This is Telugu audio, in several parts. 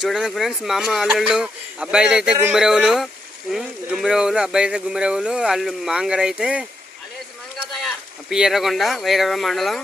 చూడండి ఫ్రెండ్స్ మామ అల్లుళ్ళు అబ్బాయిది అయితే గుమ్మిరవులు గుమ్మిరవులు అబ్బాయి అయితే గుమ్మిరవులు అల్లు మాంగర్ అయితే పియ్యరకొండ వైరవ మండలం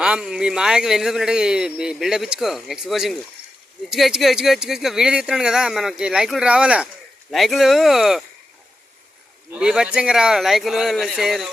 మా మీ మాయకి వెనుకున్నట్టు బిల్డప్ ఇచ్చుకో ఎక్స్పోజింగ్ ఇచ్చుకో ఇచ్చుకో ఇచ్చుకో ఇచ్చుకో ఇచ్చుకో వీడియో తీస్తున్నాను కదా మనకి లైకులు రావాలా? లైకులు బీభత్సంగా రావాలి? లైకులు షేర్.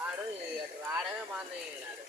ఆడు అటు రావడమే మానే రాడు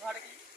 ఏ,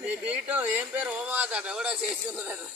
నీ బీటు ఏం పేరు ఓమాత ఎవడో చేసుకున్నాడు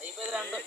అయిపోయింది రండు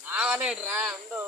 నావనేటి రా ఉండు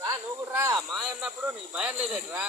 రా నువ్వు కూడా రా మా అన్నప్పుడు నీకు భయం లేదేటి రా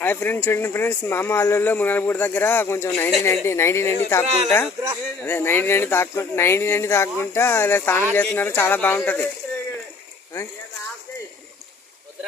హాయ్ ఫ్రెండ్స్ చూడండి ఫ్రెండ్స్ మామ అల్లుల్లో మునగపూడి దగ్గర కొంచెం నైన్టీ నైన్టీ నైన్టీ నైన్టీ తాక్కుంటా. అదే నైన్టీ నైన్టీ తాక్కు నైన్టీ నైన్టీ తాక్కుంటా ఇలా స్నానం చేస్తున్నారు చాలా బాగుంటుంది.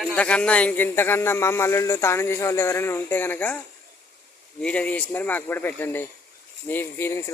ఇంతకన్నా ఇంక ఇంతకన్నా మామ అల్లుళ్ళు స్నానం చేసే వాళ్ళు ఎవరైనా ఉంటే కనుక వీడియో తీసి మరి మాకు కూడా పెట్టండి. మీ ఫీలింగ్స్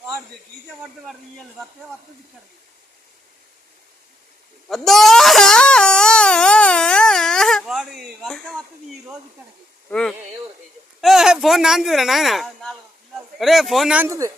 ఎలా ఉన్నాయో ఉం. వద్దు ఉం. ఏ, ఏ, ఫోన్ నాంతురా నాయన అరే ఫోన్ నాంతుంది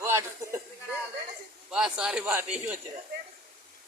వాడు బా సారీ బా నీకు వచ్చిందా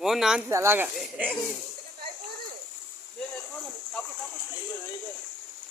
ఫోన్ నాంతుంది అలాగా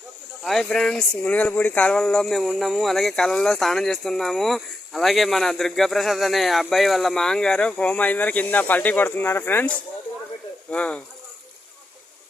హాయ్ ఫ్రెండ్స్ మునగలపూడి కాలువల్లో మేము ఉన్నాము. అలాగే కాలువల్లో స్నానం చేస్తున్నాము. అలాగే మన దుర్గా ప్రసాద్ అనే అబ్బాయి వాళ్ళ మాంగారు కోమ అయిన కింద పల్టీ కొడుతున్నారు ఫ్రెండ్స్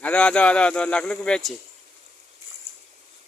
అదో అదో అదో అదో లకులకు బేచి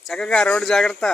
చక్కగా రోడ్డు జాగ్రత్త.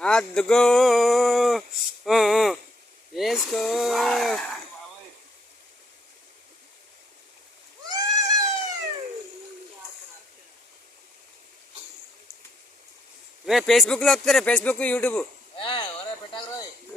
అద్దుగో. వేసుకో. రే ఫేస్బుక్లో వస్తారు? ఫేస్బుక్ యూట్యూబ్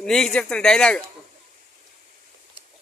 నీకు చెప్తాను డైలాగ్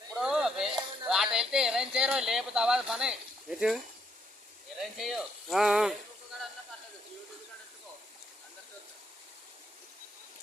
ఇప్పుడు చేయరు లేకపోతే పని.